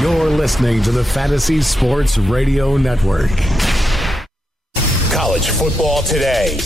You're listening to the Fantasy Sports Radio Network. College football today.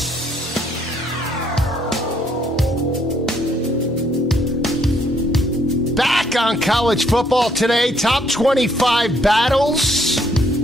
Back on college football today, top 25 battles.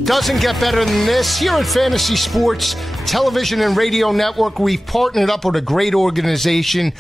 Doesn't get better than this. Here at Fantasy Sports Television and Radio Network, we've partnered up with a great organization,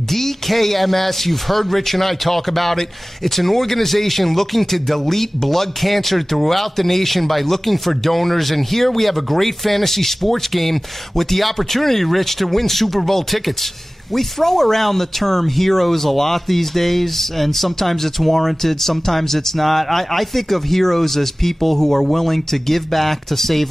DKMS. You've heard Rich and I talk about it. It's an organization looking to delete blood cancer throughout the nation by looking for donors. And here we have a great fantasy sports game with the opportunity, Rich, to win Super Bowl tickets. We throw around the term heroes a lot these days, and sometimes it's warranted, sometimes it's not. I, I, think of heroes as people who are willing to give back to save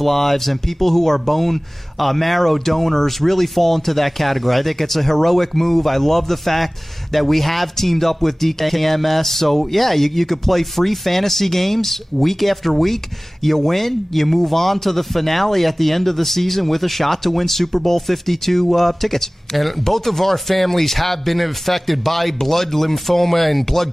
lives, and people who are bone uh, marrow donors really fall into that category. I think it's a heroic move. I love the fact that we have teamed up with DKMS. So, yeah, you, you could play free fantasy games week after week. You win, you move on to the finale at the end of the season with a shot to win Super Bowl 52 uh, tickets. And both of our families have been affected by blood lymphoma and blood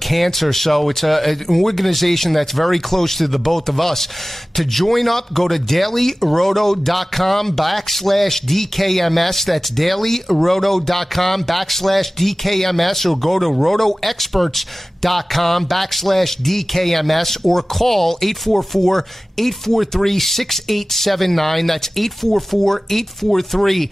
cancer. So it's a, an organization that's very close to the both of us. To join up, go to dailyroto.com backslash DKMS. That's dailyroto.com backslash DKMS or go to rotoexperts.com backslash DKMS or call 844 843 6879. That's 844 843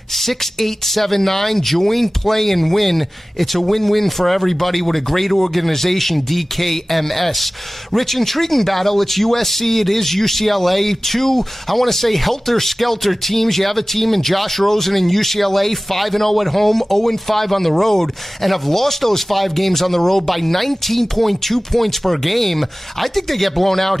6879 join, play, and win. It's a win win for everybody with a great organization, DKMS. Rich, intriguing battle. It's USC, it is UCLA. Two, I want to say, helter skelter teams. You have a team in Josh Rosen and UCLA, 5 0 at home, 0 5 on the road, and have lost those five games on the road by 19.2 points per game. I think they get blown out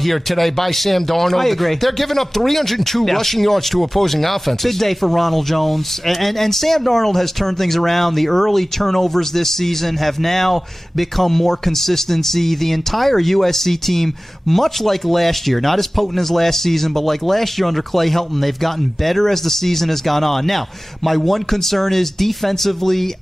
here today by Sam Darnold. I agree. They're giving up 302 yeah. rushing yards to opposing offenses. Big day for Ronald Jones. And, and, and Sam Darnold has has turned things around. The early turnovers this season have now become more consistency. The entire USC team, much like last year, not as potent as last season, but like last year under Clay Helton, they've gotten better as the season has gone on. Now, my one concern is defensively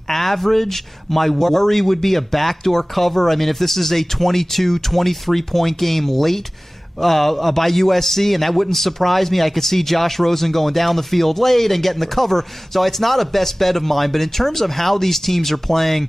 average. My worry would be a backdoor cover. I mean, if this is a 22, 23 point game late, uh, uh, by USC, and that wouldn't surprise me. I could see Josh Rosen going down the field late and getting the cover. So it's not a best bet of mine. But in terms of how these teams are playing,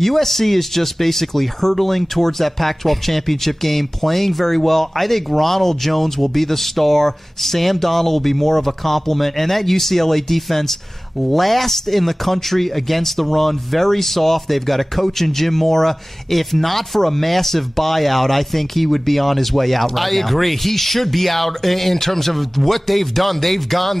USC is just basically hurtling towards that Pac 12 championship game, playing very well. I think Ronald Jones will be the star. Sam Darnold will be more of a compliment. And that UCLA defense, last in the country against the run, very soft. They've got a coach in Jim Mora. If not for a massive buyout, I think he would be on his way out right I now. agree. He should be out in terms of what they've done. They've gone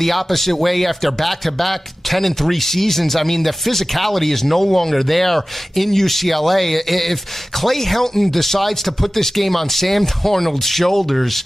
the opposite way after back to back 10 and 3 seasons. I mean, the physicality is no longer there in UCLA. If Clay Helton decides to put this game on Sam Darnold's shoulders,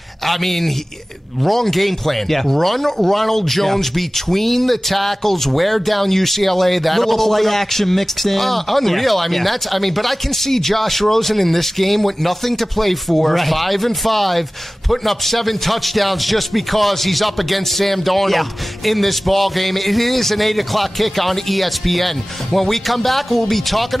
I mean, he, wrong game plan. Yeah. Run Ronald Jones yeah. between the tackles, wear down UCLA. That little play action mixed in. Uh, unreal. Yeah. I mean, yeah. that's. I mean, but I can see Josh Rosen in this game with nothing to play for, right. five and five, putting up seven touchdowns just because he's up against Sam Darnold in this ball game. It is an eight o'clock kick on ESPN. When we come back, we'll be talking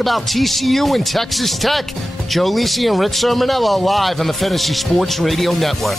about TCU and Texas Tech. Joe Lisi and Rich Cirminiello live on the Fantasy Sports Radio Network.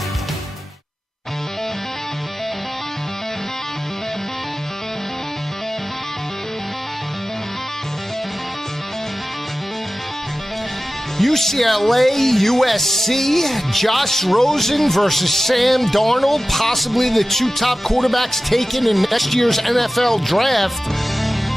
UCLA, USC, Josh Rosen versus Sam Darnold, possibly the two top quarterbacks taken in next year's NFL draft.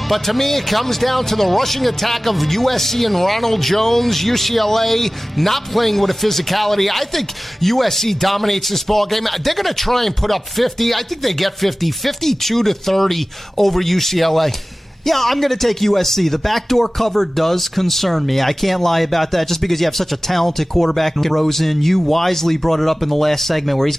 But to me, it comes down to the rushing attack of USC and Ronald Jones. UCLA not playing with a physicality. I think USC dominates this ball game. They're going to try and put up 50. I think they get 50, 52 to 30 over UCLA. Yeah, I'm going to take USC. The backdoor cover does concern me. I can't lie about that. Just because you have such a talented quarterback, Rosen, you wisely brought it up in the last segment where he's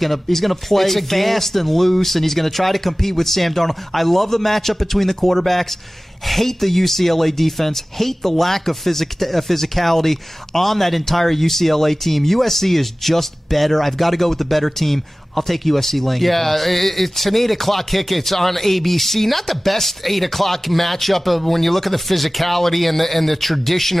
going to he's going to play fast game. and loose, and he's going to try to compete with Sam Darnold. I love the matchup between the quarterbacks. Hate the UCLA defense. Hate the lack of physic- uh, physicality on that entire UCLA team. USC is just better. I've got to go with the better team. I'll take USC laying. Yeah, it's an eight o'clock kick. It's on ABC. Not the best eight o'clock matchup when you look at the physicality and the and the tradition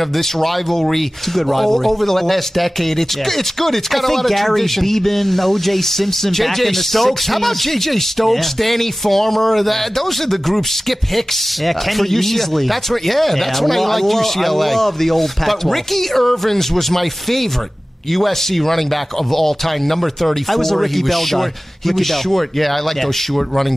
of this rivalry. It's a good rivalry over the last decade. It's yeah. it's good. It's got I a lot of Gary tradition. O.J. Simpson, J.J. Stokes. 60s. How about J.J. Stokes, yeah. Danny Farmer? That, those are the groups. Skip Hicks. Yeah, Kenny uh, for UCLA. That's what. Yeah, yeah that's when I, lo- I like UCLA. I love the old Pac-12. But Ricky Ervins was my favorite USC running back of all time, number 34. I was a Ricky he was Bell short. guy. He Ricky was Bell. short. Yeah, I like yeah. those short running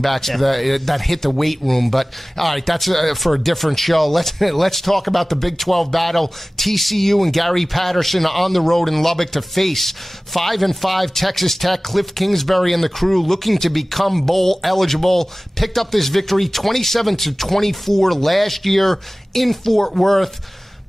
backs yeah. that, that hit the weight room. But all right, that's uh, for a different show. Let's let's talk about the Big 12 battle. TCU and Gary Patterson on the road in Lubbock to face five and five Texas Tech. Cliff Kingsbury and the crew looking to become bowl eligible. Picked up this victory 27 to 24 last year in Fort Worth.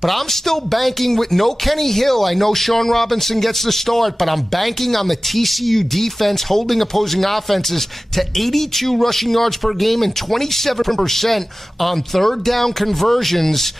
But I'm still banking with no Kenny Hill. I know Sean Robinson gets the start, but I'm banking on the TCU defense holding opposing offenses to 82 rushing yards per game and 27% on third down conversions.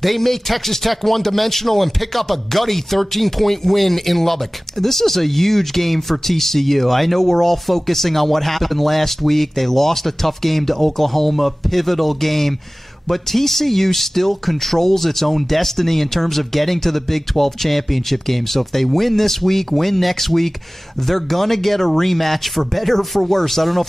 They make Texas Tech one dimensional and pick up a gutty 13 point win in Lubbock. This is a huge game for TCU. I know we're all focusing on what happened last week. They lost a tough game to Oklahoma, pivotal game. But TCU still controls its own destiny in terms of getting to the Big 12 championship game. So if they win this week, win next week, they're going to get a rematch for better or for worse. I don't know if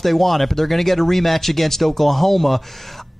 they want it, but they're going to get a rematch against Oklahoma.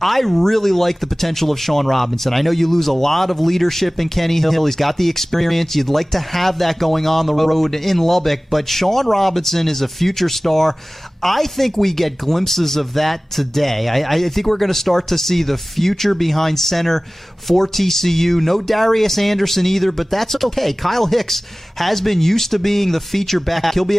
I really like the potential of Sean Robinson. I know you lose a lot of leadership in Kenny Hill. He's got the experience. You'd like to have that going on the road in Lubbock, but Sean Robinson is a future star. I think we get glimpses of that today. I, I think we're going to start to see the future behind center for TCU. No Darius Anderson either, but that's okay. Kyle Hicks has been used to being the feature back. He'll be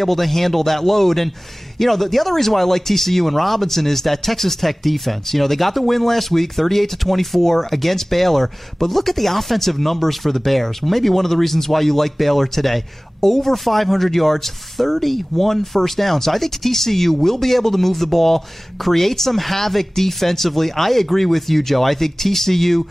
able to handle that load. And, you know, the, the other reason why I like TCU and Robinson is that Texas Tech defense. You know, they got the win last week, 38 to 24 against Baylor, but look at the offensive numbers for the Bears. Well, maybe one of the reasons why you like Baylor today over 500 yards, 31 first downs. So I think TCU will be able to move the ball, create some havoc defensively. I agree with you, Joe. I think TCU,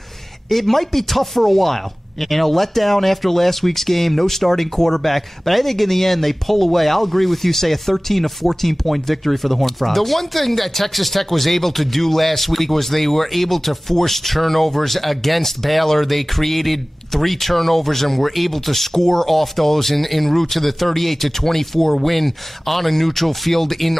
it might be tough for a while. You know, let down after last week's game, no starting quarterback. But I think in the end, they pull away. I'll agree with you, say a 13 to 14 point victory for the Horned Frogs. The one thing that Texas Tech was able to do last week was they were able to force turnovers against Baylor. They created three turnovers and were able to score off those in, in route to the 38 to 24 win on a neutral field in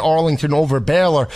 Arlington over Baylor.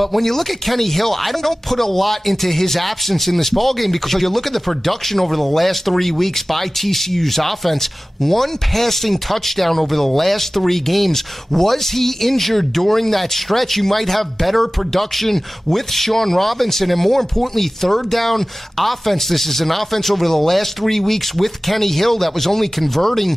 But when you look at Kenny Hill, I don't put a lot into his absence in this ball game because if you look at the production over the last three weeks by TCU's offense. One passing touchdown over the last three games. Was he injured during that stretch? You might have better production with Sean Robinson, and more importantly, third down offense. This is an offense over the last three weeks with Kenny Hill that was only converting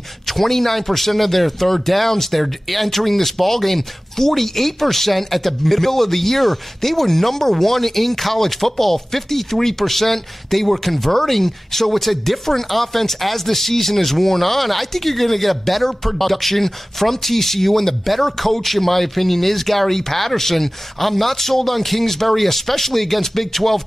29% of their third downs. They're entering this ball game 48% at the middle of the year. They were number one in college football, 53% they were converting. So it's a different offense as the season is worn on. I think you're going to get a better production from TCU, and the better coach, in my opinion, is Gary Patterson. I'm not sold on Kingsbury, especially against Big 12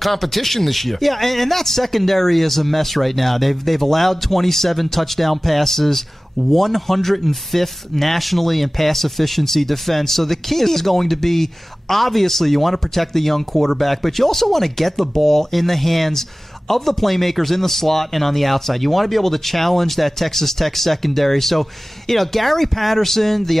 competition this year. Yeah, and, and that secondary is a mess right now. They've, they've allowed 27 touchdown passes. 105th nationally in pass efficiency defense. So the key is going to be obviously you want to protect the young quarterback, but you also want to get the ball in the hands of the playmakers in the slot and on the outside. You want to be able to challenge that Texas Tech secondary. So, you know, Gary Patterson, the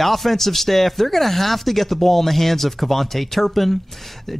offensive staff, they're going to have to get the ball in the hands of KaVontae Turpin,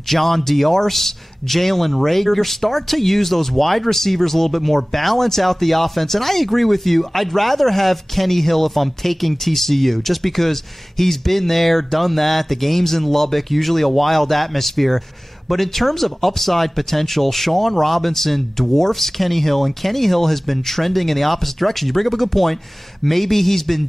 John Diarse, Jalen Reagor. Start to use those wide receivers a little bit more, balance out the offense. And I agree with you. I'd rather have Kenny Hill if I'm taking TCU, just because he's been there, done that. The game's in Lubbock, usually a wild atmosphere. But in terms of upside potential, Sean Robinson dwarfs Kenny Hill, and Kenny Hill has been trending in the opposite direction. You bring up a good point. Maybe he's been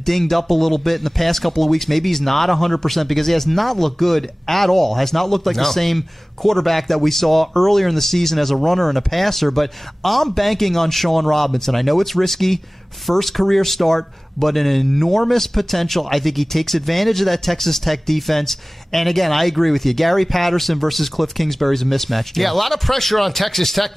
dinged up a little bit in the past couple of weeks. Maybe he's not 100% because he has not looked good at all, has not looked like no. the same quarterback that we saw earlier in the season as a runner and a passer. But I'm banking on Sean Robinson. I know it's risky first career start, but an enormous potential. I think he takes advantage of that Texas Tech defense. And again, I agree with you. Gary Patterson versus Cliff Kingsbury is a mismatch. Yeah, a lot of pressure on Texas Tech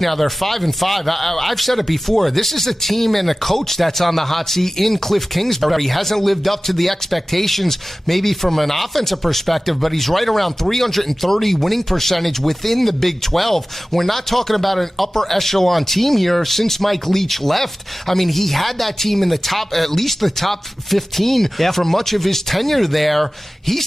now. They're five and five. I, have said it before. This is a team and a coach that's on the hot seat in Cliff Kingsbury. He hasn't lived up to the expectations, maybe from an offensive perspective, but he's right around 330 winning percentage within the Big 12. We're not talking about an upper echelon team here since Mike Leach left. I mean, he had that team in the top, at least the top 15 yeah. for much of his tenure there. He's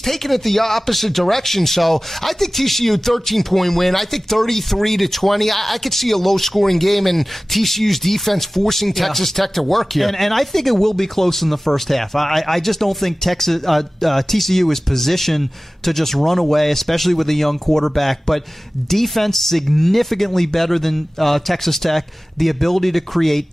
taken it the opposite direction. So I think TCU 13 point win. I think 33 to 20. I, I could see a low scoring game and TCU's defense forcing Texas yeah. Tech to work here. And, and, I think it will be close in the first half. I, I just don't think Texas uh, uh, TCU is positioned to just run away, especially with a young quarterback. But defense significantly better than uh, Texas Tech. The ability to create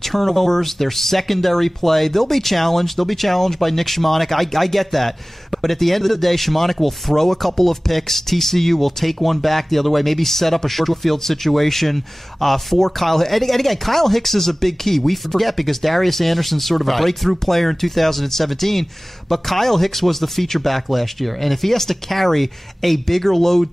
turnovers, their secondary play. They'll be challenged. They'll be challenged by Nic Shimonick. I, I get that. But at the end of the day, Shimonick will throw a couple of picks. TCU will take one back the other way, maybe set up a short field situation uh, for Kyle. And, and, again, Kyle Hicks is a big key. We forget because Darius Anderson's sort of a right. breakthrough player in 2017, but Kyle Hicks was the feature back last year. And if he has to carry a bigger load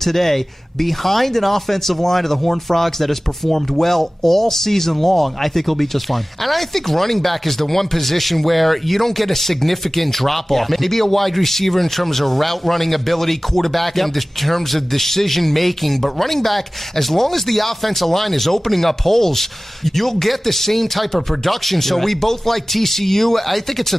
today behind an offensive line of the Horned Frogs that has performed well all season long, I think he'll be just fine. And I think running back is the one position where you don't get a significant drop off. Yeah. Maybe a wide receiver in terms of route running ability, quarterback yep. in terms of decision making, but running back, as long as the offensive line is opening up holes, you'll get the same type of production. So right. we both like TCU. I think it's a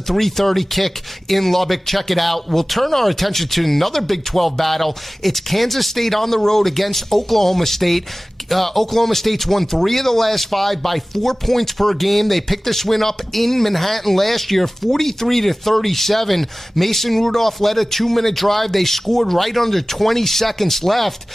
330 kick in Lubbock. Check it out. We'll turn our attention to another Big 12 battle. It's Kansas State on the road against Oklahoma State. Uh, Oklahoma State's won three of the last five by four points per game. They picked this win up in Manhattan last year, 43 to 37. Mason Rudolph led a two minute drive. They scored right under 20 seconds left.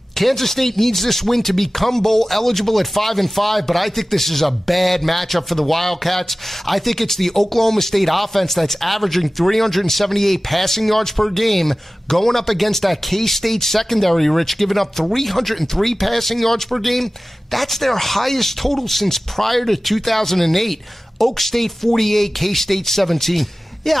Kansas State needs this win to become bowl eligible at five and five, but I think this is a bad matchup for the Wildcats. I think it's the Oklahoma State offense that's averaging 378 passing yards per game, going up against that K State secondary, Rich, giving up 303 passing yards per game. That's their highest total since prior to 2008. Oak State 48, K State 17. Yeah,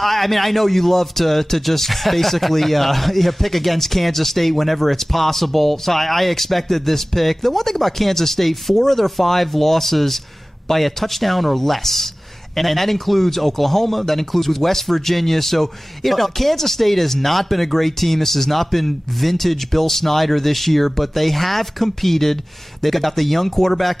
I mean, I know you love to to just basically uh, you know, pick against Kansas State whenever it's possible. So I, I expected this pick. The one thing about Kansas State, four of their five losses by a touchdown or less and, and that includes Oklahoma, that includes West Virginia. So, you know, Kansas State has not been a great team. This has not been vintage Bill Snyder this year, but they have competed. They've got the young quarterback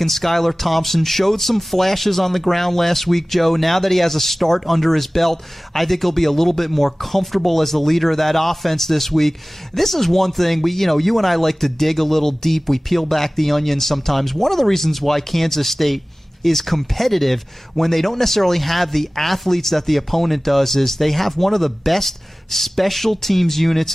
in Skylar Thompson, showed some flashes on the ground last week, Joe. Now that he has a start under his belt, I think he'll be a little bit more comfortable as the leader of that offense this week. This is one thing we, you know, you and I like to dig a little deep. We peel back the onion sometimes. One of the reasons why Kansas State is competitive when they don't necessarily have the athletes that the opponent does is they have one of the best special teams units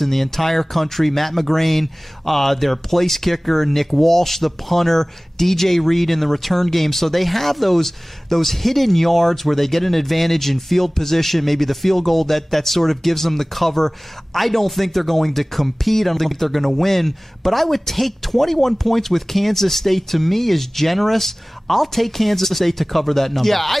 in the entire country. Matt McCrane uh, their place kicker. Nick walsh the punter. Dj reed in the return game. So they have those those hidden yards where they get an advantage in field position maybe the field goal that that sort of gives them the cover. I don't think they're going to compete. I don't think they're going to win. But i would take 21 points with kansas state to me is generous. I'll take Kansas State to cover that number. Yeah, I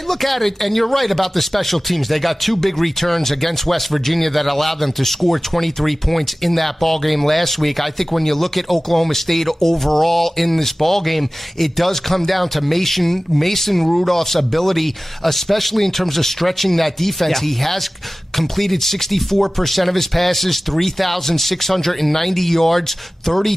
look at it, and you're right about the special teams. They got two big returns against West Virginia that allowed them to score 23 points in that ball game last week. I think when you look at Oklahoma State overall in this ball game, it does come down to Mason Mason Rudolph's ability, especially in terms of stretching that defense. Yeah. He has completed 64% of his passes, 3,690 yards, 30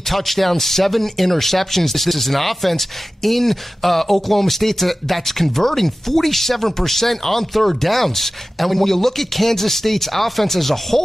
touchdowns, seven interceptions. This is an offense in uh, Oklahoma State that's converting 47% on third downs. And when you look at Kansas State's offense as a whole,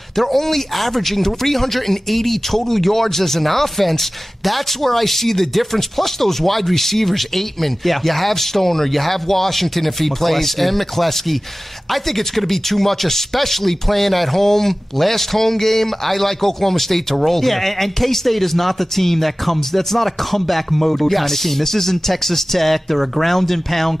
they're only averaging 380 total yards as an offense. That's where I see the difference. Plus those wide receivers, Ateman. Yeah. You have Stoner. You have Washington if he plays, and McCleskey. I think it's going to be too much, especially playing at home. Last home game, I like Oklahoma State to roll. Yeah, here. and, K State is not the team that comes. That's not a comeback mode kind of team. This isn't Texas Tech. They're a ground and pound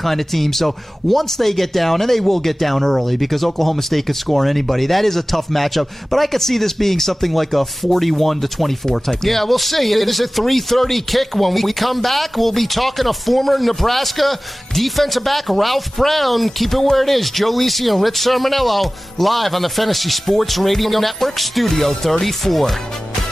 kind of team. So once they get down, and they will get down early because Oklahoma State could score on anybody. That is a tough matchup. But I could see this being something like a forty-one to twenty-four type. game. Yeah, we'll see. It is a 3:30 kick. When we come back, we'll be talking to former Nebraska defensive back Ralph Brown. Keep it where it is. Joe Lisi and Rich Cirminiello live on the Fantasy Sports Radio Network, Studio 34.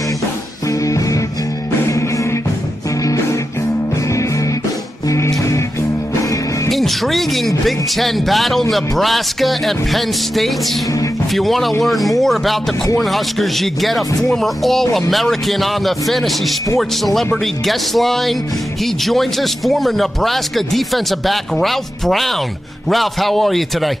Intriguing Big Ten battle, Nebraska and Penn State. If you want to learn more about the Cornhuskers, you get a former All American on the Fantasy Sports Celebrity Guest Line. He joins us, former Nebraska defensive back Ralph Brown. Ralph, how are you today?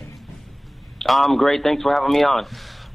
I'm great. Thanks for having me on.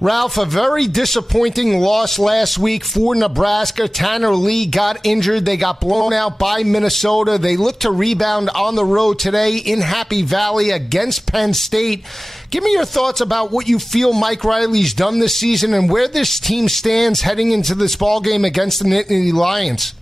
Ralph, a very disappointing loss last week for Nebraska. Tanner Lee got injured. They got blown out by Minnesota. They look to rebound on the road today in Happy Valley against Penn State. Give me your thoughts about what you feel Mike Riley's done this season and where this team stands heading into this ball game against the Nittany Lions.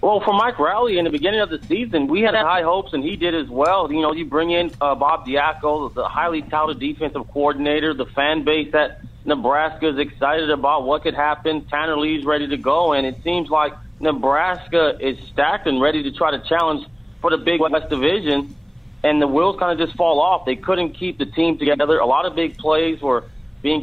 Well, for Mike Riley in the beginning of the season, we had high hopes, and he did as well. You know, you bring in uh, Bob Diaco, the highly touted defensive coordinator. The fan base at Nebraska is excited about what could happen. Tanner Lee's ready to go, and it seems like Nebraska is stacked and ready to try to challenge for the Big West Division. And the wheels kind of just fall off. They couldn't keep the team together. A lot of big plays were being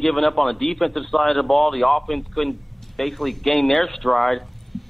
given up on the defensive side of the ball. The offense couldn't basically gain their stride,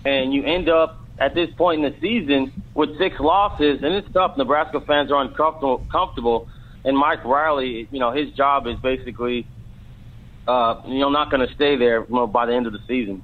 and you end up at this point in the season with six losses, and it's tough. Nebraska fans are uncomfortable, comfortable, and Mike Riley, you know, his job is basically, uh, you know, not going to stay there you know, by the end of the season.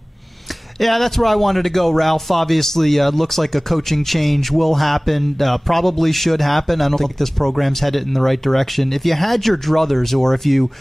Yeah, that's where I wanted to go, Ralph. Obviously, uh, looks like a coaching change will happen. Uh, probably should happen. I don't think this program's headed in the right direction. If you had your druthers, or if you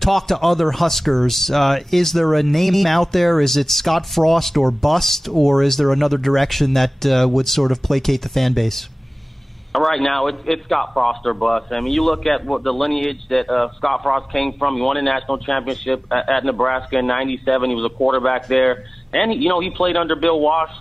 talk to other Huskers, uh, is there a name out there? Is it Scott Frost or bust, or is there another direction that uh, would sort of placate the fan base? Right now, it's, it's Scott Frost or bust. I mean, you look at what the lineage that uh, Scott Frost came from. He won a national championship at, at Nebraska in '97. He was a quarterback there, and he, you know he played under Bill Walsh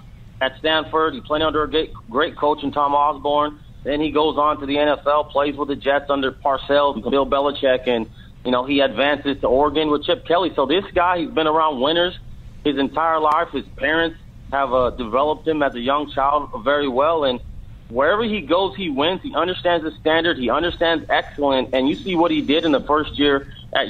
at Stanford. He played under a great, great coach in Tom Osborne. Then he goes on to the NFL, plays with the Jets under Parcells, Bill Belichick, and you know he advances to Oregon with Chip Kelly. So this guy, he's been around winners his entire life. His parents have uh, developed him as a young child very well, and wherever he goes, he wins. He understands the standard. He understands excellence. And you see what he did in the first year at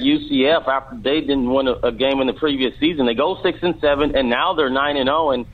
UCF after they didn't win a, a game in the previous season. They go six and seven, and now they're nine and zero. And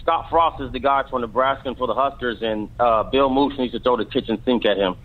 Scott Frost is the guy for Nebraska and for the Huskers, and uh, Bill Moos needs to throw the kitchen sink at him.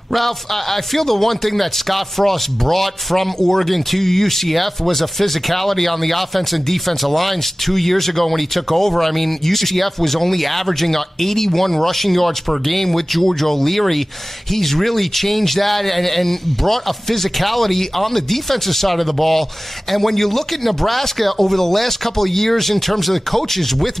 Ralph, I feel the one thing that Scott Frost brought from Oregon to UCF was a physicality on the offense and defensive lines two years ago when he took over. I mean, UCF was only averaging uh, 81 rushing yards per game with George O'Leary. He's really changed that and, and brought a physicality on the defensive side of the ball. And when you look at Nebraska over the last couple of years in terms of the coaches with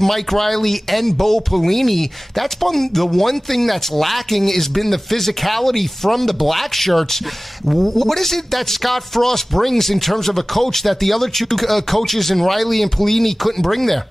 Mike Riley and Bo Pelini, that's been the one thing that's lacking has been the physicality from the black shirts. What is it that Scott Frost brings in terms of a coach that the other two uh, coaches in Riley and Pelini couldn't bring there?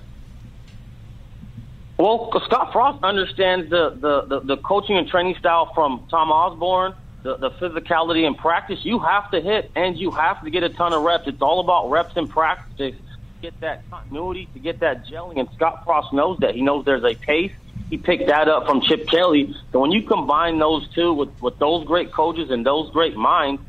Well, Scott Frost understands the, the, the, the coaching and training style from Tom Osborne, the, the physicality in practice. You have to hit and you have to get a ton of reps. It's all about reps and practice to get that continuity, to get that gelling. And Scott Frost knows that. He knows there's a pace he picked that up from Chip Kelly. So when you combine those two with, with those great coaches and those great minds,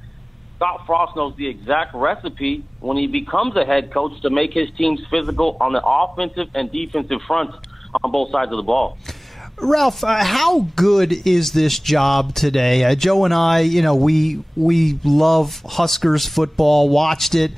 Scott Frost knows the exact recipe when he becomes a head coach to make his teams physical on the offensive and defensive fronts on both sides of the ball. Ralph, uh, how good is this job today? Uh, Joe and I, you know, we we love Huskers football. Watched it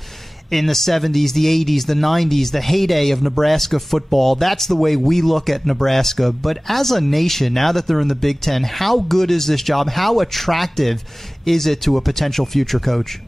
in the 70s, the 80s, the 90s, the heyday of Nebraska football. That's the way we look at Nebraska. But as a nation, now that they're in the Big Ten, how good is this job? How attractive is it to a potential future coach?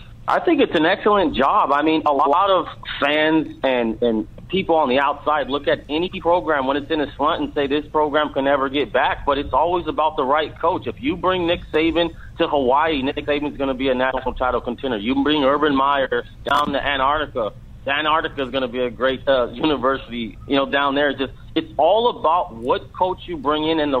I think it's an excellent job. I mean, a lot of fans and, and people on the outside look at any program when it's in a slunt and say this program can never get back, but it's always about the right coach. If you bring Nick Saban to Hawaii, Nick Saban's going to be a national title contender. You bring Urban Meyer down to Antarctica, Antarctica is going to be a great uh, university, you know, down there. It's just it's all about what coach you bring in and the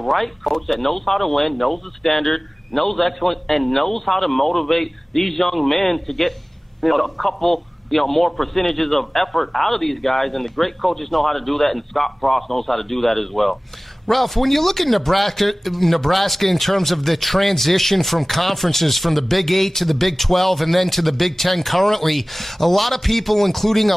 right coach that knows how to win, knows the standard, knows excellence, and knows how to motivate these young men to get you know a couple you know more percentages of effort out of these guys. And the great coaches know how to do that, and Scott Frost knows how to do that as well. Ralph, when you look at Nebraska, Nebraska in terms of the transition from conferences from the Big Eight to the Big Twelve and then to the Big Ten currently, a lot of people, including a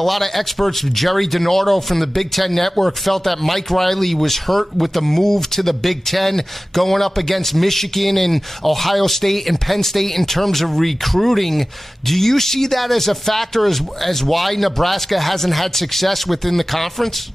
lot of experts, Gerry DiNardo from the Big Ten Network, felt that Mike Riley was hurt with the move to the Big Ten, going up against Michigan and Ohio State and Penn State in terms of recruiting. Do you see that as a factor as as why Nebraska hasn't had success within the conference?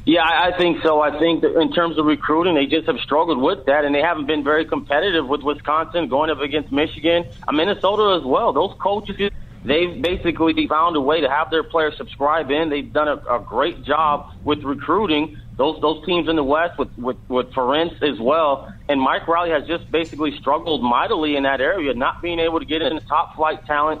Yeah, I think so. I think in terms of recruiting, they just have struggled with that, and they haven't been very competitive with Wisconsin going up against Michigan, uh, Minnesota as well. Those coaches, they've basically found a way to have their players subscribe in. They've done a, a great job with recruiting those those teams in the West with with with Ferentz as well. And Mike Riley has just basically struggled mightily in that area, not being able to get in the top flight talent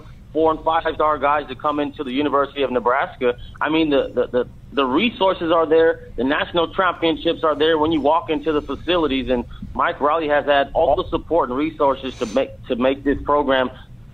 four and five star guys to come into the University of Nebraska. I mean, the, the, the, the resources are there. The national championships are there when you walk into the facilities. And Mike Riley has had all the support and resources to make, to make this program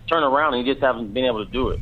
turn around, and he just haven't been able to do it.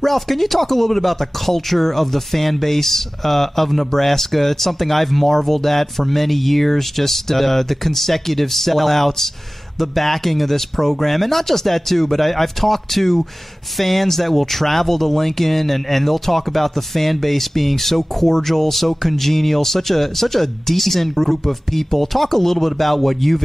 Ralph, can you talk a little bit about the culture of the fan base uh, of Nebraska? It's something I've marveled at for many years, just uh, the consecutive sellouts the backing of this program. And not just that, too, but I, have talked to fans that will travel to Lincoln and, and they'll talk about the fan base being so cordial, so congenial, such a, such a decent group of people. Talk a little bit about what you've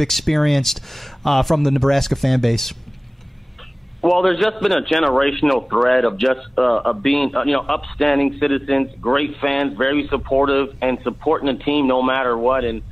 experienced uh, from the Nebraska fan base. Well, there's just been a generational thread of just uh, of being, uh, you know, upstanding citizens, great fans, very supportive, and supporting the team no matter what. And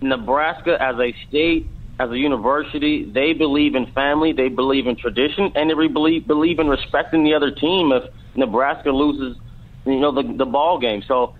Nebraska, as a state, as a university, they believe in family, they believe in tradition, and they believe believe in respecting the other team if Nebraska loses, you know, the the ball game. So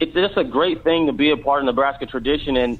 it's just a great thing to be a part of Nebraska tradition. And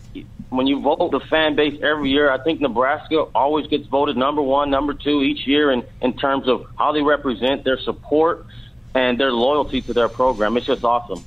when you vote the fan base every year, I think Nebraska always gets voted number one, number two each year in in terms of how they represent their support and their loyalty to their program. It's just awesome.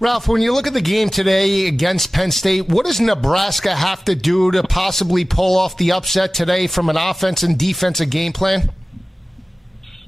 Ralph, when you look at the game today against Penn State, what does Nebraska have to do to possibly pull off the upset today from an offense and defensive game plan?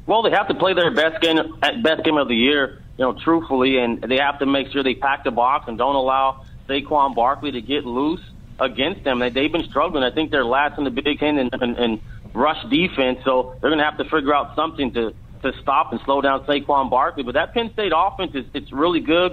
Well, they have to play their best game, best game of the year, you know, truthfully, and they have to make sure they pack the box and don't allow Saquon Barkley to get loose against them. They've been struggling. I think they're last in the Big Ten in, rush defense, so they're going to have to figure out something to to stop and slow down Saquon Barkley. But that Penn State offense is it's really good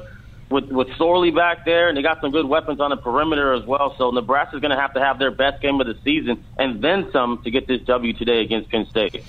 with with Sorley back there, and they got some good weapons on the perimeter as well. So Nebraska's going to have to have their best game of the season and then some to get this W today against Penn State.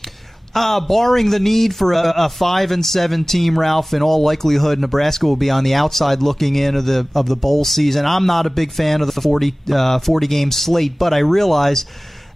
Uh, barring the need for a, a, five and seven team, Ralph, in all likelihood, Nebraska will be on the outside looking in of the of the bowl season. I'm not a big fan of the 40, uh, 40 game slate, but I realize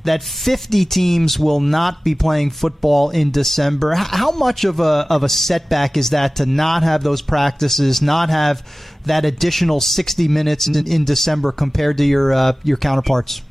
that 50 teams will not be playing football in December. How much of a of a setback is that to not have those practices, not have that additional 60 minutes in, in December compared to your uh, your counterparts?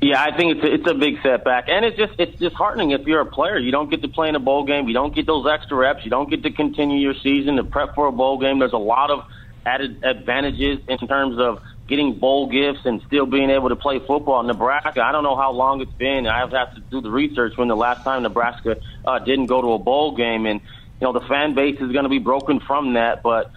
Yeah, I think it's a, it's a big setback, and it's just it's disheartening if you're a player. You don't get to play in a bowl game. You don't get those extra reps. You don't get to continue your season to prep for a bowl game. There's a lot of added advantages in terms of getting bowl gifts and still being able to play football in Nebraska. I don't know how long it's been. I have to do the research when the last time Nebraska uh, didn't go to a bowl game, and you know the fan base is going to be broken from that. But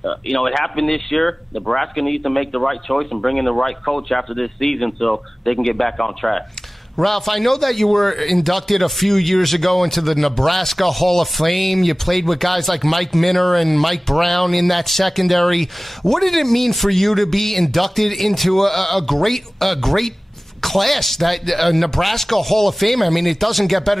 uh, you know, it happened this year. Nebraska needs to make the right choice and bring in the right coach after this season so they can get back on track. Ralph, I know that you were inducted a few years ago into the Nebraska Hall of Fame. You played with guys like Mike Minter and Mike Brown in that secondary. What did it mean for you to be inducted into a, a great, a great class, that uh, Nebraska Hall of Fame? I mean, it doesn't get better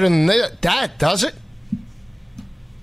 than that, does it?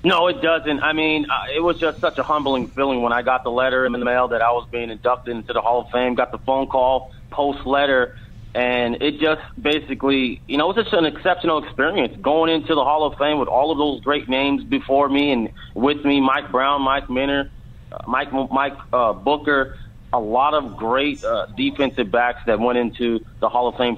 No, it doesn't. I mean, uh, it was just such a humbling feeling when I got the letter in the mail that I was being inducted into the Hall of Fame. Got the phone call post letter and it just basically, you know, it was just an exceptional experience going into the Hall of Fame with all of those great names before me and with me, Mike Brown, Mike Minter, uh, Mike Mike uh, Booker, a lot of great uh, defensive backs that went into the Hall of Fame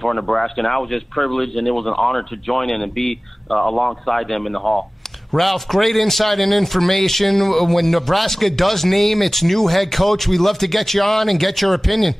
for Nebraska, and I was just privileged, and it was an honor to join in and be uh, alongside them in the Hall. Ralph, great insight and information. When Nebraska does name its new head coach, we'd love to get you on and get your opinion.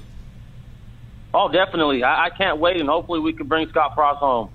Oh, definitely. I, I can't wait, and hopefully we can bring Scott Frost home.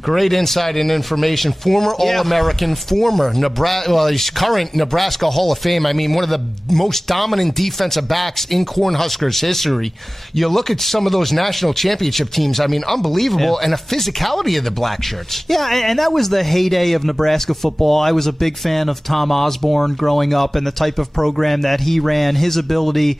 Great insight and information. Former yeah. All American, former Nebraska, well, he's current Nebraska Hall of Fame. I mean, one of the most dominant defensive backs in Cornhuskers history. You look at some of those national championship teams. I mean, unbelievable, yeah. and a physicality of the black shirts. Yeah, and that was the heyday of Nebraska football. I was a big fan of Tom Osborne growing up and the type of program that he ran. His ability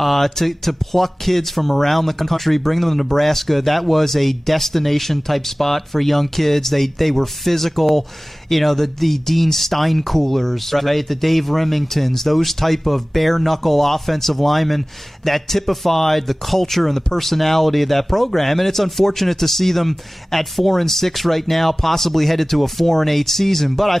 uh, to to pluck kids from around the country, bring them to Nebraska. That was a destination type spot for young kids. They they were physical, you know, the the Dean Steinkuhlers, right? The Dave Rimingtons, those type of bare knuckle offensive linemen that typified the culture and the personality of that program. And it's unfortunate to see them at four and six right now, possibly headed to a four and eight season. But I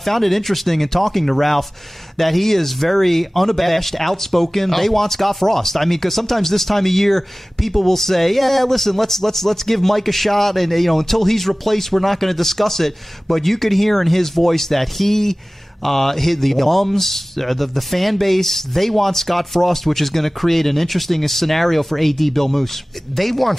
found it interesting in talking to Ralph that he is very unabashed, outspoken. Oh. They want Scott Frost. I mean, because sometimes this time of year, people will say, "Yeah, listen, let's let's let's give Mike a shot," and you know, until he's replaced, we're not going to discuss it. But you could hear in his voice that he. Uh, the alums, uh, the, the fan base, they want Scott Frost, which is going to create an interesting scenario for AD Bill Moos. They want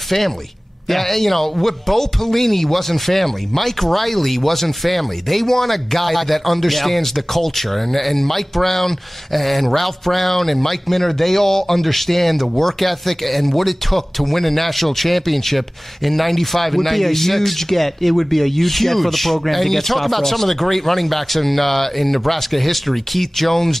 family. Yeah, you know, what Bo Pelini wasn't family. Mike Riley wasn't family. They want a guy that understands yeah. the culture. And and Mike Brown and Ralph Brown and Mike Minter, they all understand the work ethic and what it took to win a national championship in 95 and 96. It Would be a huge get. It would be a huge, huge. get for the program and you talk Scott about Frost. some of the great running backs in uh, in Nebraska history. Keith Jones,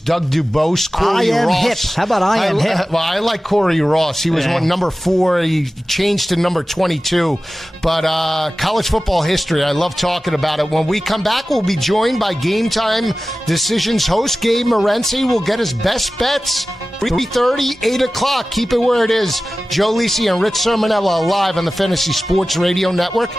Doug Dubose, Corey I am Ross. hip. How about I am I, hip? Well, I like Corey Ross. He was yeah. one, number four. He changed to number 22. But uh, college football history, I love talking about it. When we come back, we'll be joined by Game Time Decisions host Gabe Morency. We'll get his best bets. 3.30, 8 o'clock. Keep it where it is. Joe Lisi and Rich Cirminiello live on the Fantasy Sports Radio Network,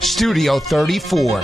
Studio 34.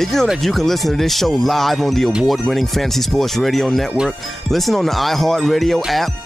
Did you know that you can listen to this show live on the award winning Fantasy Sports Radio Network? Listen on the iHeartRadio app,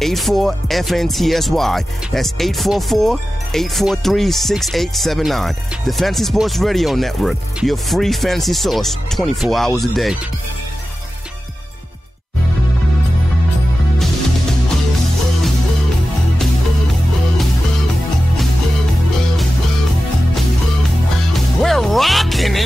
84 FNTSY. That's 844 843 6879. The Fantasy Sports Radio Network, your free fantasy source 24 hours a day.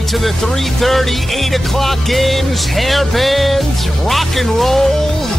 Into the 3.30, 8 o'clock games, hairbands, rock and roll.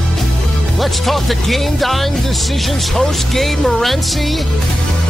Let's talk to Game Time Decisions host Gabe Morency.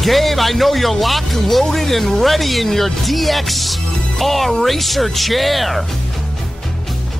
Gabe, I know you're locked, loaded, and ready in your DXR racer chair.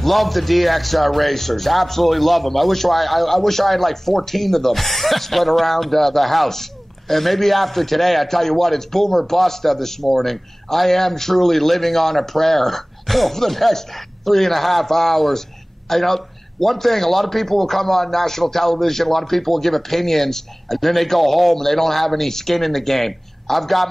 Love the DXR racers. Absolutely love them. I wish I, I, I wish I had like 14 of them spread around uh, the house. And maybe after today, I tell you what, it's boomer bust uh, this morning. I am truly living on a prayer over the next three and a half hours. I know one thing, a lot of people will come on national television, a lot of people will give opinions, and then they go home and they don't have any skin in the game. I've got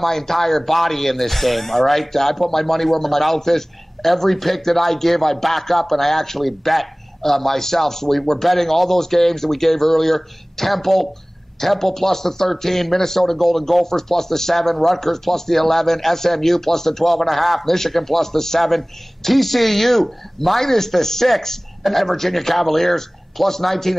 my entire body in this game, all right? I put my money where my mouth is. Every pick that I give, I back up and I actually bet uh, myself. So we, we're betting all those games that we gave earlier. Temple, Temple plus the 13, Minnesota Golden Gophers plus the 7, Rutgers plus the 11, SMU plus the 12 and a half, Michigan plus the 7, TCU minus the 6, and Virginia Cavaliers plus 19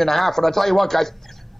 and a half. And I tell you what, guys,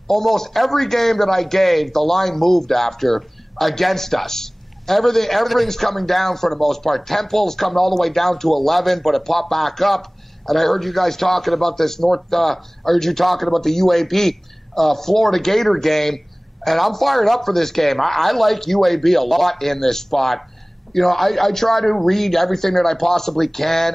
almost every game that I gave, the line moved after against us. Everything, everything's coming down for the most part. Temple's coming all the way down to 11, but it popped back up. And I heard you guys talking about this North. Uh, I heard you talking about the UAB uh, Florida Gator game, and I'm fired up for this game. I, I like UAB a lot in this spot. You know, I, I try to read everything that I possibly can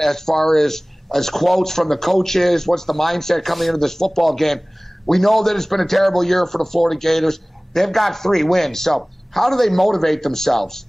as far as as quotes from the coaches. What's the mindset coming into this football game? We know that it's been a terrible year for the Florida Gators. They've got three wins, so how do they motivate themselves?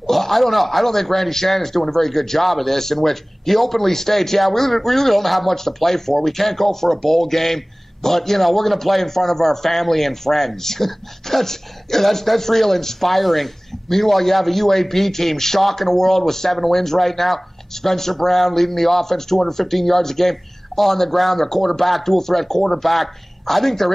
Well, I don't know. I don't think Randy Shannon's doing a very good job of this, in which he openly states, "Yeah, we really don't have much to play for. We can't go for a bowl game, but you know, we're going to play in front of our family and friends." that's that's that's real inspiring. Meanwhile, you have a UAB team shocking the world with seven wins right now. Spencer Brown leading the offense, 215 yards a game on the ground. Their quarterback, dual threat quarterback. I think they're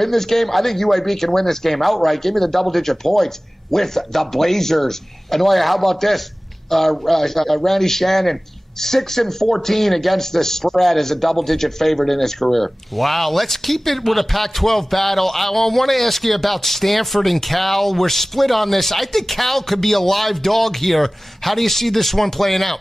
in this game. I think UAB can win this game outright. Give me the double digit points with the Blazers. Anoya, how about this? Uh, uh, uh, Randy Shannon, six and fourteen against the spread as a double-digit favorite in his career. Wow, let's keep it with a Pac-12 battle. I want to ask you about Stanford and Cal. We're split on this. I think Cal could be a live dog here. How do you see this one playing out?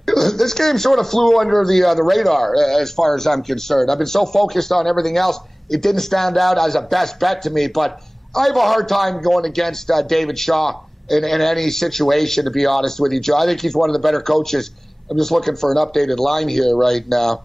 This game sort of flew under the uh, the radar, uh, as far as I'm concerned. I've been so focused on everything else, it didn't stand out as a best bet to me. But I have a hard time going against uh, David Shaw in, in, any situation, to be honest with you, Joe. I think he's one of the better coaches. I'm just looking for an updated line here right now.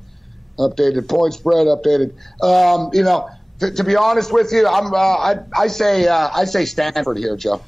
Updated point spread, updated. Um, you know, to, to, be honest with you, I'm uh, I, I say uh, I say Stanford here, Joe.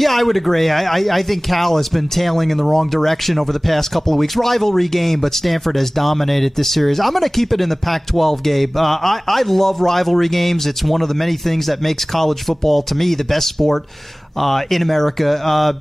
Yeah, I would agree. I, I, I, think Cal has been tailing in the wrong direction over the past couple of weeks. Rivalry game, but Stanford has dominated this series. I'm going to keep it in the Pac 12, Gabe. Uh, I, I love rivalry games. It's one of the many things that makes college football, to me, the best sport uh, in America. Uh,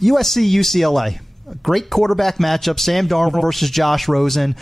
USC UCLA. Great quarterback matchup. Sam Darnold versus Josh Rosen.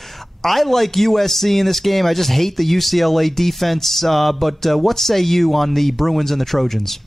I like USC in this game. I just hate the UCLA defense. Uh, but uh, what say you on the Bruins and the Trojans?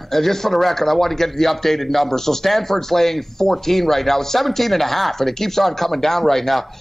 Uh, just for the record, I want to get the updated numbers. So Stanford's laying 14 right now. It's 17 and a half, and it keeps on coming down right now.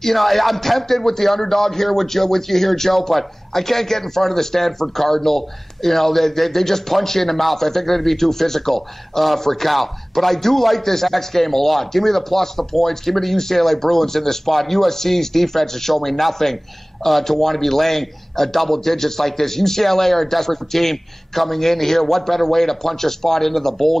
You know, I, am tempted with the underdog here with Joe, with you here, Joe, but I can't get in front of the Stanford Cardinal. You know, they, they, they just punch you in the mouth. I think they're be too physical uh, for Cal. But I do like this X game a lot. Give me the plus the points. Give me the UCLA Bruins in this spot. USC's defense has shown me nothing uh, to want to be laying uh, double digits like this. UCLA are a desperate team coming in here. What better way to punch a spot into the bowl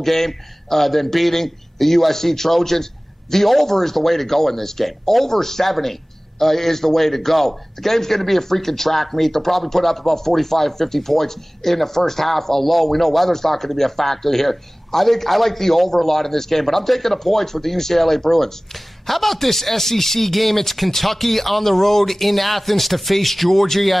game uh, than beating the USC Trojans? The over is the way to go in this game. Over 70 uh, is the way to go. The game's going to be a freaking track meet. They'll probably put up about 45, 50 points in the first half alone. We know weather's not going to be a factor here. I think I like the over a lot in this game, but I'm taking the points with the UCLA Bruins. How about this SEC game? It's Kentucky on the road in Athens to face Georgia. I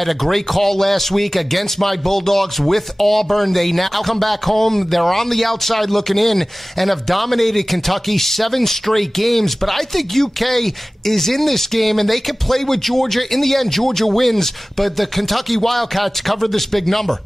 had a great call last week against my Bulldogs with Auburn. They now come back home. They're on the outside looking in and have dominated Kentucky seven straight games. But I think UK is in this game and they can play with Georgia. In the end, Georgia wins, but the Kentucky Wildcats cover this big number.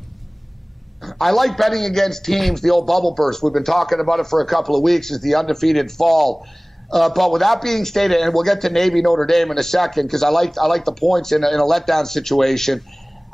I like betting against teams, the old bubble burst. We've been talking about it for a couple of weeks, is the undefeated fall. Uh, but with that being stated, and we'll get to Navy Notre Dame in a second because I like I like the points in a, in a letdown situation.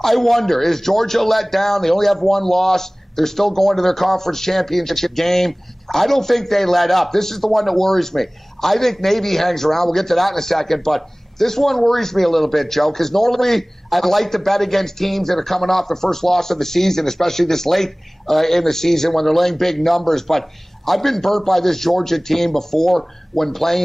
I wonder is Georgia let down? They only have one loss. They're still going to their conference championship game. I don't think they let up. This is the one that worries me. I think Navy hangs around. We'll get to that in a second, but this one worries me a little bit, Joe, because normally I'd like to bet against teams that are coming off the first loss of the season, especially this late uh, in the season when they're laying big numbers. But I've been burnt by this Georgia team before when playing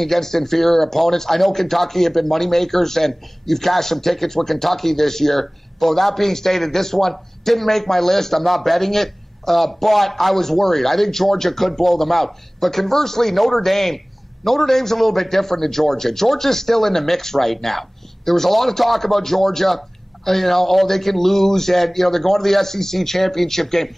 against inferior opponents. I know Kentucky have been moneymakers, and you've cashed some tickets with Kentucky this year. But that being stated, this one didn't make my list. I'm not betting it, uh, but I was worried. I think Georgia could blow them out. But conversely, Notre Dame Notre Dame's a little bit different than Georgia. Georgia's still in the mix right now. There was a lot of talk about Georgia. Uh, you know, oh, they can lose, and you know they're going to the SEC championship game.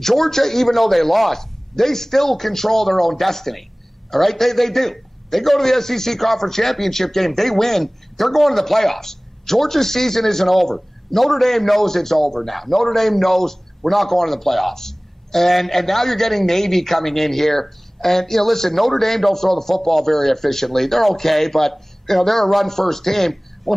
Georgia, even though they lost, they still control their own destiny. All right, they they do. They go to the SEC conference championship game. They win. They're going to the playoffs. Georgia's season isn't over. Notre Dame knows it's over now. Notre Dame knows we're not going to the playoffs. And and now you're getting Navy coming in here. And you know, listen, Notre Dame don't throw the football very efficiently. They're okay, but you know they're a run first team. Well,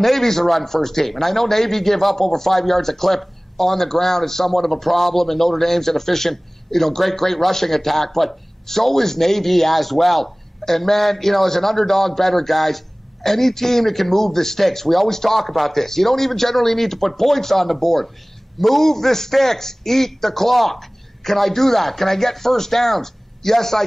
Navy's a run first team, and I know Navy give up over five yards a clip on the ground is somewhat of a problem, and Notre Dame's an efficient, you know, great great rushing attack, but so is Navy as well. And man, you know, as an underdog better guys, any team that can move the sticks. We always talk about this. You don't even generally need to put points on the board. Move the sticks, eat the clock. Can I do that? Can I get first downs? Yes, I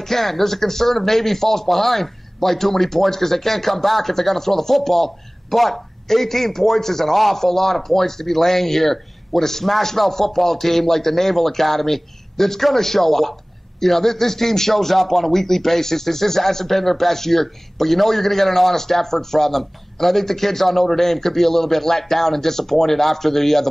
can. There's a concern if Navy falls behind by too many points because they can't come back if they got to throw the football. But 18 points is an awful lot of points to be laying here with a smash mouth football team like the Naval Academy that's going to show up. You know, this, this, team shows up on a weekly basis. This, this hasn't been their best year, but you know you're going to get an honest effort from them. And I think the kids on Notre Dame could be a little bit let down and disappointed after the uh, the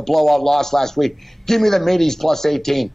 blowout loss last week. Give me the middies plus 18.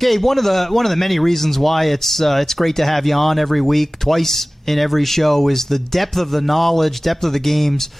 Gabe, one of the one of the many reasons why it's uh, it's great to have you on every week, twice in every show, is the depth of the knowledge, depth of the games.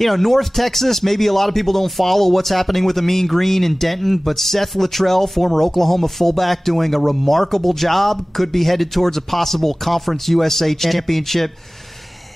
You know, North Texas, maybe a lot of people don't follow what's happening with the Mean Green in Denton, but Seth Littrell, former Oklahoma fullback, doing a remarkable job, could be headed towards a possible Conference USA championship.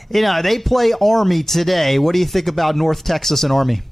You know, they play Army today. What do you think about North Texas and Army?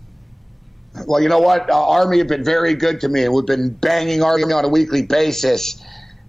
Well, you know what? Uh, Army have been very good to me, and we've been banging Army on a weekly basis.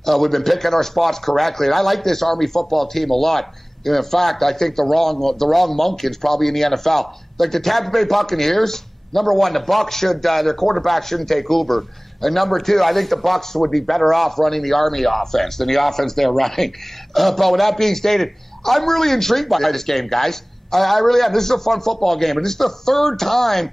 Uh, we've been picking our spots correctly, and I like this Army football team a lot. In fact, I think the wrong the wrong Monken's probably in the NFL. Like the Tampa Bay Buccaneers, number one, the Bucks should uh, their quarterback shouldn't take Uber, and number two, I think the Bucks would be better off running the Army offense than the offense they're running. Uh, but with that being stated, I'm really intrigued by this game, guys. I, I, really am. This is a fun football game, and this is the third time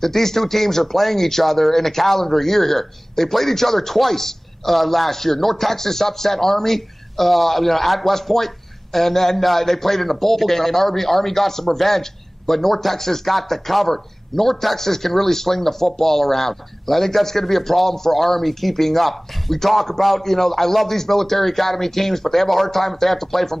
that these two teams are playing each other in a calendar year. Here, they played each other twice uh, last year. North Texas upset Army, uh, you know, at West Point, and then uh, they played in the bowl game. Army Army got some revenge, but North Texas got the cover. North Texas can really sling the football around. And I think that's going to be a problem for Army keeping up. We talk about, you know, I love these military academy teams, but they have a hard time if they have to play from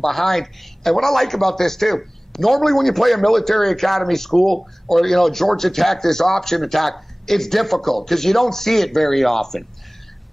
behind. And what I like about this, too, Normally, when you play a military academy school or you know Georgia Tech, this option attack, it's difficult because you don't see it very often.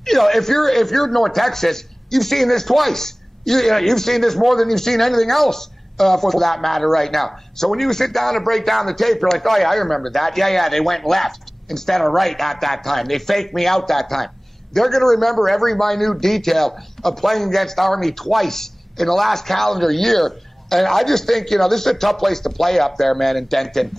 You know, if you're if you're North Texas, you've seen this twice. You, you know, you've seen this more than you've seen anything else. Uh, for that matter, right now. So when you sit down and break down the tape, you're like, oh yeah, I remember that. Yeah, yeah, they went left instead of right at that time. They faked me out that time. They're going to remember every minute detail of playing against Army twice in the last calendar year and I just think, you know, this is a tough place to play up there, man, in Denton.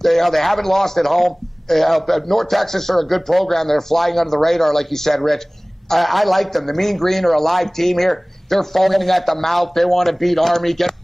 They, uh, they haven't lost at home. Uh, North Texas are a good program. They're flying under the radar, like you said, Rich. I, I like them. The Mean Green are a live team here. They're foaming at the mouth. They want to beat Army. Get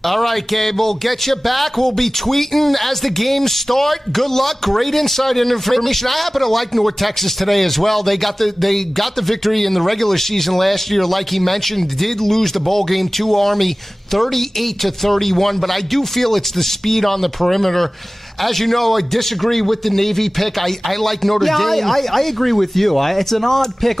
All right, Gabe, we'll get you back. We'll be tweeting as the games start. Good luck. Great insight and information. I happen to like North Texas today as well. They got the they got the victory in the regular season last year, like he mentioned. Did lose the bowl game to Army, thirty-eight to thirty-one. But I do feel it's the speed on the perimeter. As you know, I disagree with the Navy pick. I, I like Notre yeah, Dame. I, I, I agree with you. I, it's an odd pick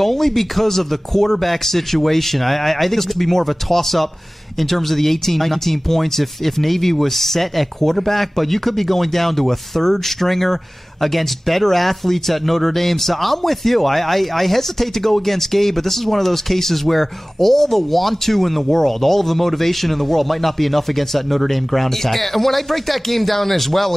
only because of the quarterback situation. I, I think it's going to be more of a toss up in terms of the 18, 19 points if, if Navy was set at quarterback, but you could be going down to a third stringer against better athletes at Notre Dame. So I'm with you. I, I, I hesitate to go against Gabe, but this is one of those cases where all the want to in the world, all of the motivation in the world might not be enough against that Notre Dame ground attack. And when I break that game down as well,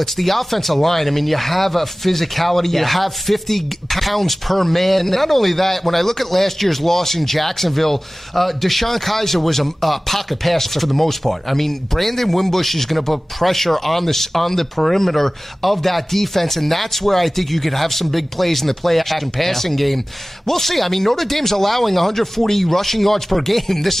it's the offensive line. I mean, you have a physicality, yeah. you have 50 pounds per man. Not only that, when I look at last year's loss in Jacksonville, uh, DeShone Kizer was a, a pocket pass pass for the most part. I mean, Brandon Wimbush is going to put pressure on this on the perimeter of that defense, and that's where I think you could have some big plays in the play action passing yeah. game. We'll see. I mean, Notre Dame's allowing 140 rushing yards per game. This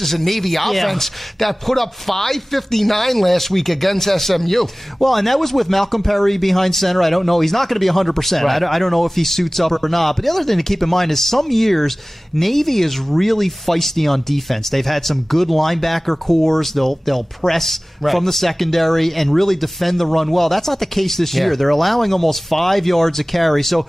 is a Navy offense yeah. that put up 559 last week against SMU. Well, and that was with Malcolm Perry behind center. I don't know. He's not going to be 100. percent right. I don't know if he suits up or not. But the other thing to keep in mind is some years Navy is really feisty on defense. They've had some good linebacker cores. They'll they'll press right. from the secondary and really defend the run well. That's not the case this yeah. year. They're allowing almost five yards a carry. So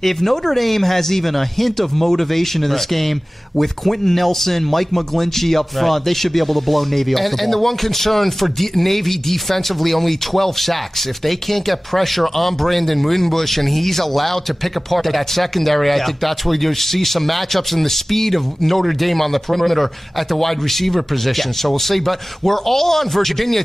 if Notre Dame has even a hint of motivation in this right. game with Quenton Nelson, Mike McGlinchey up front, right. they should be able to blow Navy off and, the ball. And the one concern for D- Navy defensively, only 12 sacks. If they can't get pressure on Brandon Wimbush and he's allowed to pick apart that secondary, I yeah. think that's where you see some matchups and the speed of Notre Dame on the perimeter at the wide receiver position. Yeah. So we'll see. But we're all on Virginia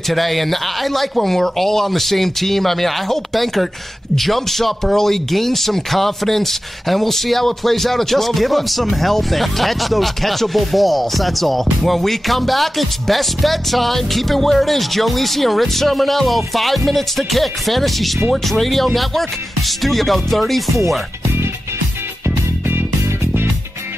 today, and I like when we're all on the same team. I mean, I hope Benkert jumps up early, gains some confidence, and we'll see how it plays out at Just 12 give o'clock. him some help and catch those catchable balls. That's all. When we come back, it's best bet time. Keep it where it is. Joe Lisi and Rich Cirminiello. Five minutes to kick. Fantasy Sports Radio Network, Studio 34.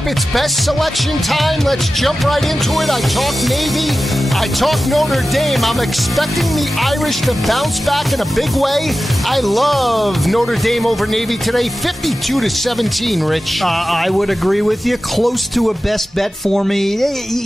up. It's best selection time. Let's jump right into it. I talk Navy. I talk Notre Dame. I'm expecting the Irish to bounce back in a big way. I love Notre Dame over Navy today, 52 to 17, Rich. Uh, I would agree with you. Close to a best bet for me.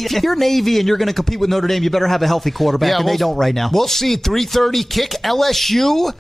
If you're Navy and you're going to compete with Notre Dame, you better have a healthy quarterback, yeah, and we'll, they don't right now. We'll see. 330 kick LSU.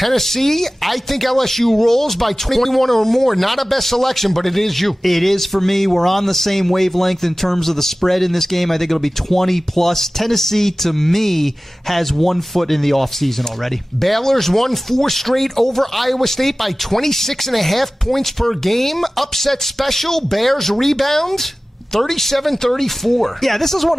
Tennessee, I think LSU rolls by 21 or more. Not a best selection, but it is you. It is for me. We're on the same wavelength in terms of the spread in this game. I think it'll be 20 plus. Tennessee, to me, has one foot in the offseason already. Baylor's won four straight over Iowa State by 26 and a half points per game. Upset special. Bears rebound. 37 34. Yeah, this is one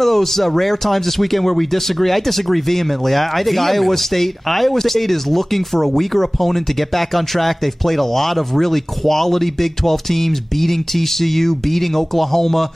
of those uh, rare times this weekend where we disagree. I disagree vehemently. I, I think vehemently. Iowa State Iowa State is looking for a weaker opponent to get back on track. They've played a lot of really quality Big 12 teams, beating TCU, beating Oklahoma.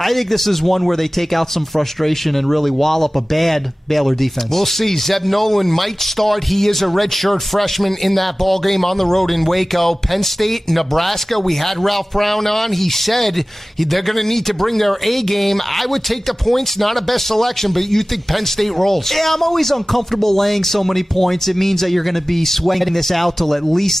I think this is one where they take out some frustration and really wallop a bad Baylor defense. We'll see. Zeb Noland might start. He is a redshirt freshman in that ball game on the road in Waco. Penn State, Nebraska. We had Ralph Brown on. He said they're going to need to bring their A game. I would take the points. Not a best selection, but you think Penn State rolls? Yeah, I'm always uncomfortable laying so many points. It means that you're going to be sweating this out till at least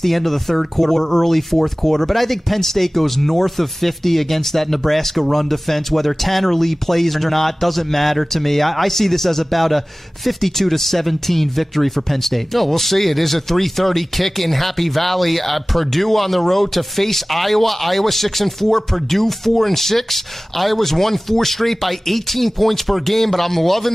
the end of the third quarter, or early fourth quarter. But I think Penn State goes north of 50 against that Nebraska run defense whether Tanner Lee plays or not doesn't matter to me. I, I, see this as about a 52 to 17 victory for Penn State. No, we'll see. It is a 3:30 kick in Happy Valley. Uh, Purdue on the road to face Iowa. Iowa six and four. Purdue four and six. Iowa's won four straight by 18 points per game. But I'm loving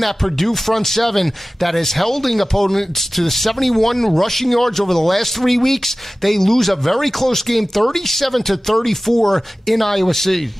that Purdue front seven that is holding opponents to 71 rushing yards over the last three weeks. They lose a very close game, 37 to 34 in Iowa City.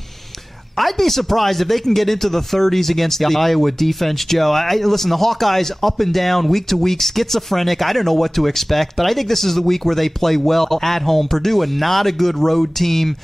I'd be surprised if they can get into the 30s against the Iowa defense, Joe. I, listen, the Hawkeyes up and down, week to week, schizophrenic. I don't know what to expect, but I think this is the week where they play well at home. Purdue, a not a good road team.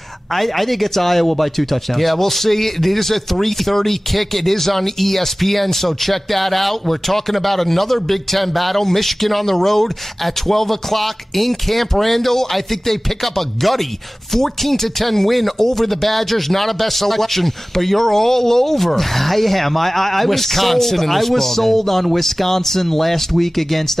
I, I think it's Iowa by two touchdowns. Yeah, we'll see. It is a 3:30 kick. It is on ESPN, so check that out. We're talking about another Big Ten battle. Michigan on the road at 12 o'clock in Camp Randall. I think they pick up a gutty 14 to 10 win over the Badgers. Not a best selection, but you're all over. I am. I, I, I Wisconsin was sold. I was sold on Wisconsin last week against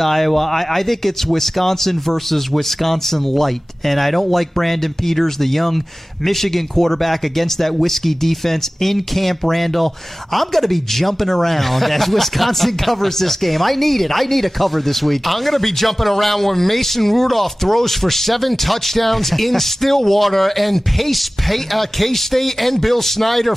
Iowa. I, I think it's Wisconsin versus Wisconsin light, and I don't like Brandon Peters, the young Michigan quarterback, against that whiskey defense in Camp Randall. I'm going to be jumping around as Wisconsin covers this game. I need it. I need a cover this week. I'm going to be jumping around when Mason Rudolph throws for seven touchdowns in Stillwater and pace pay, uh, K State and Bill Snyder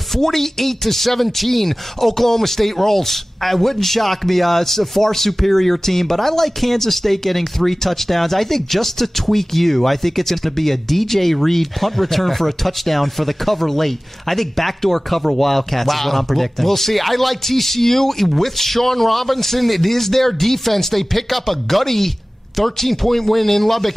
48 to 17. Oklahoma State rolls. I wouldn't shock me. Uh, it's a far superior team, but I like Kansas State getting three touchdowns. I think just to tweak you, I think it's going to be a DJ Reed punt return for a touchdown for the cover late. I think backdoor cover Wildcats is what I'm predicting. We'll, we'll see. I like TCU with Shawn Robinson. It is their defense. They pick up a gutty 13 point win in Lubbock.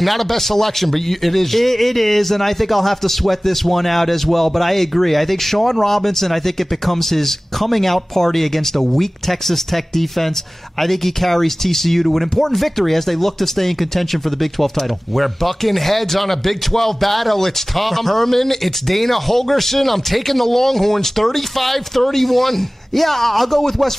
Not a best selection, but you, it is. It, it is, and I think I'll have to sweat this one out as well. But I agree. I think Shawn Robinson. I think it becomes his coming out party against a weak Texas Tech defense. I think he carries TCU to an important victory as they look to stay in contention for the Big 12 title. We're bucking heads on a Big 12 battle. It's Tom Herman. It's Dana Holgorsen. I'm taking the Longhorns 35 31. Yeah, I'll go with West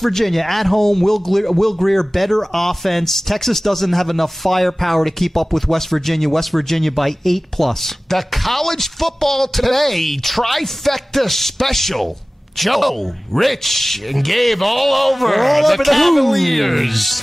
Virginia at home. Will Grier, Will Grier better offense. Texas doesn't have enough firepower to keep up with West Virginia. West Virginia by eight plus. The college football today trifecta special. Joe, Rich, and Gabe all over All the over the Cavaliers.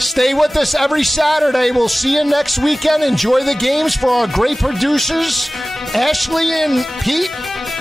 Stay with us every Saturday. We'll see you next weekend. Enjoy the games for our great producers, Ashley and Pete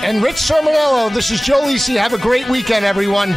and Rich Cirminiello. This is Joe Lisi. Have a great weekend, everyone.